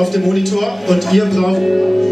auf dem Monitor und ihr braucht...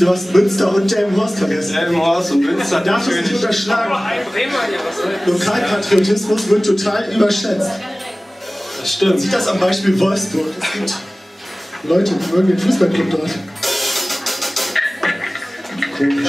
du, hast, du Münster und Delmenhorst vergessen. Delmenhorst und Münster Man darf es nicht unterschlagen. Lokalpatriotismus wird total überschätzt. Das Man stimmt. sieht das am Beispiel Wolfsburg. Es gibt Leute, die mögen den Fußballclub dort. Komisch.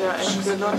Ja einige Leute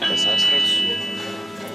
Das heißt nichts.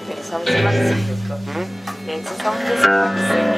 Jetzt haben sie mal gesehen. Jetzt haben sie mal gesehen.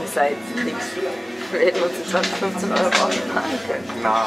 Ihr seid nichts. Wir hätten uns 20, 15 Euro auch sparen können. Na,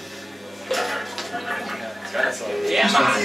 Tá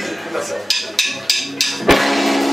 Obrigado.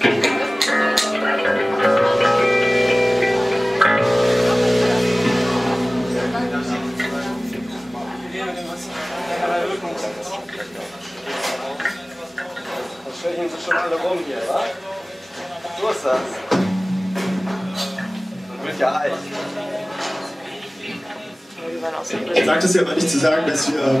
Sage das ja aber nicht zu sagen, dass wir äh,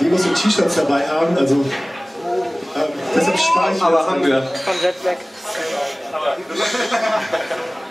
Demos und T-Shirts dabei haben. Also ähm, deshalb spare ich Aber haben wir. von Red Black.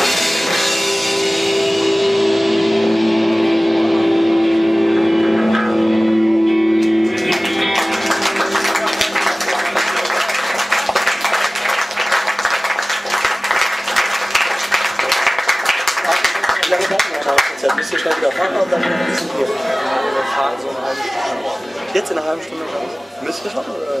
Oder?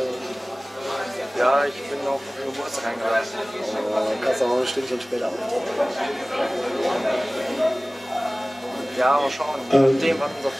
Ja, ich bin noch auf den Geburtstag eingeladen. Oh, kannst du auch ein Stündchen später auf. Ja, mal schauen. Ähm,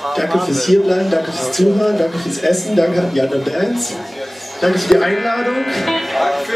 Fahrer Danke fürs will. Hierbleiben, danke fürs Zuhören, danke fürs Essen, danke an die anderen Bands. Danke für die Einladung.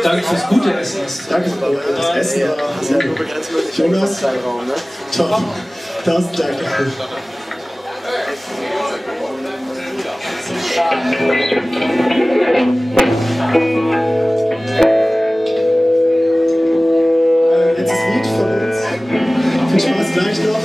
Danke fürs gute Essen. Danke für das Essen. Das ist ja War nur begrenzt möglich. Jonas? Zeitraum, ne? top. Tausend Dank dafür. Letztes Lied von uns. Viel Spaß gleich noch.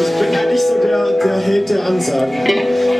Ich bin ja nicht so der, der Held der Ansagen.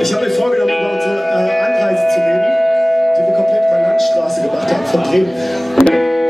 Ich habe mir vorgenommen, über unsere äh, Anreise zu reden, die wir komplett über Landstraße gemacht haben, von Bremen.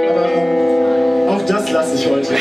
Aber ähm, auch das lasse ich heute.